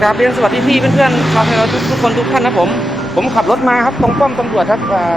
กราบเรียนสวัสดีพี่เพื่อนๆชาวไทยเราทุกทุกคนทุกท่านนะผม ผมขับรถมาครับตรงป้อมตำรวจครับอ่า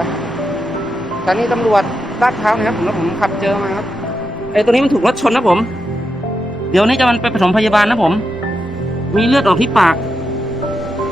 สถานีตำรวจลาดพร้าวนะครับผมแล้วผมขับเจอมาครับไอ้ตัวนี้มันถูกรถชนนะผม เดี๋ยวนี้จะมันไปปฐมพยาบาลนะผม มีเลือดออกที่ปาก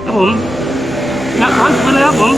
นะผมนะขอมาเลยครับผม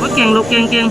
ว่าเก่งลูกเก่งเก่ง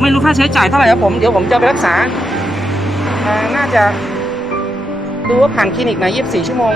ไม่รู้ค่าใช้จ่ายเท่าไหร่ครับผมเดี๋ยวผมจะไปรักษาอ่าน่าจะดูว่าผ่านคลินิกไหน24 ชั่วโมง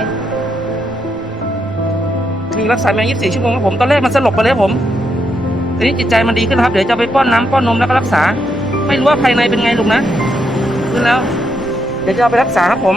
คลินิกรักษาแมา24 ชั่วโมงครับผมตอนแรกมันสลบไปเลยผมทีนี้จิตใจมันดีขึ้นครับ เดี๋ยวจะไปป้อนน้ำป้อนนมแล้วก็รักษา ไม่รู้ว่าภายในเป็นไงลูกนะขึ้นแล้ว เดี๋ยวจะเอาไปรักษาครับผม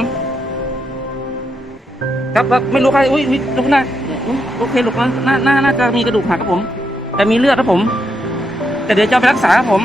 ครับแล้วไม่รู้ใครอุ้ยอุ้ยลูกหน้าโอเคลูกนะน่าน่าน่าจะมีกระดูกหักครับผม แต่มีเลือดครับผม แต่เดี๋ยวจะเอาไปรักษาครับผม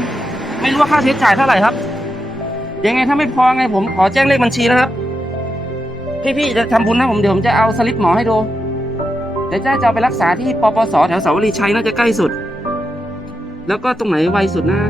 ไม่รู้ว่าค่าใช้จ่ายเท่าไหร่ครับยังไงถ้าไม่พอไงผมขอแจ้งเลขบัญชีนะครับ พี่ๆจะทำบุญนะผมเดี๋ยวผมจะเอาสลิปหมอให้ดู เดี๋ยวจะจะเอาไปรักษาที่ปปสแถวเสาวรีชัยน่าจะใกล้สุด แล้วก็ตรงไหนไวสุดนะ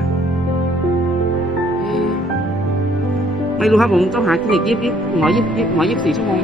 ไม่รู้ครับผมต้องหาคลินิกยิบยิบหมอยิบยิบหมอยิบสี่ชั่วโมง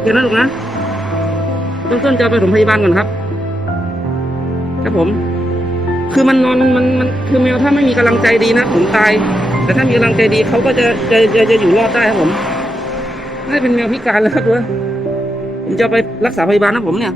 เดี๋ยวนะลูกนะเบื้องต้นจะเอาไปโรงพยาบาลก่อนครับ ครับผม คือมันนอนมันมันคือแมวถ้าไม่มีกำลังใจดีนะผมตาย แต่ถ้ามีกำลังใจดีเขาก็จะจะจะจะอยู่รอดได้ครับผมน่าจะเป็นแมวพิการแล้วครับด้วย ผมจะไปรักษาพยาบาลนะผมเนี่ย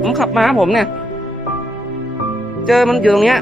ผมขับมาผมเนี่ย เจอมันอยู่ตรงเนี้ย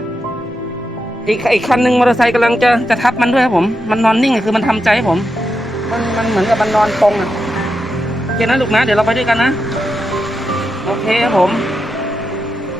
อีกอีกคันหนึ่งมอเตอร์ไซค์กำลังจะจะทับมันด้วยครับผม มันนอนนิ่งอะคือมันทำใจผม มันมันเหมือนกับมันนอนตรงอะโอเคนะลูกนะ เดี๋ยวเราไปด้วยกันนะ โอเคครับผม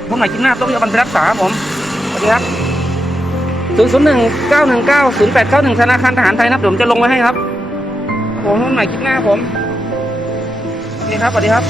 ผมหมายคิดหน้าต้องเอามันไปรักษาผมสวัสดีครับศูนย์ศูนย์หนึ่งเก้าหนึ่งเก้าศูนย์แปดเก้าหนึ่งธนาคารทหารไทยนะครับผมจะลงไว้ให้ครับ ผมผมหมายคิดหน้าผม เคครับสวัสดีครับ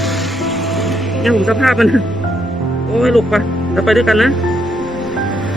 นี่ผมสภาพมันโอ้ยลูกไปเราไปด้วยกันนะ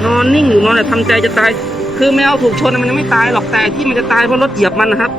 นอนนิ่งอยู่นอนแต่ทำใจจะตาย คือแมวถูกชนมันยังไม่ตายหรอกแต่ที่มันจะตายเพราะรถเหยียบมันนะครับ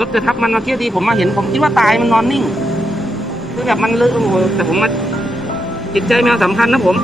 รถจะทับมันเมื่อกี้ที่ผมมาเห็นผมคิดว่าตายมันนอนนิ่ง คือแบบมันเลยโอ้โหแต่ผมมาจิตใจแมวสำคัญนะผม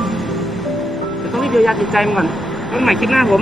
แต่ต้องรีบเยียวยาจิตใจมันก่อนวันใหม่คลิปหน้าผม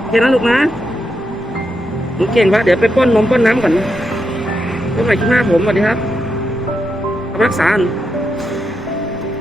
โอเคนะลูกนะหนูเก่งปะเดี๋ยวไปป้อนนมป้อนน้ำก่อนวันใหม่คลิปหน้าผมสวัสดีครับ รักษาน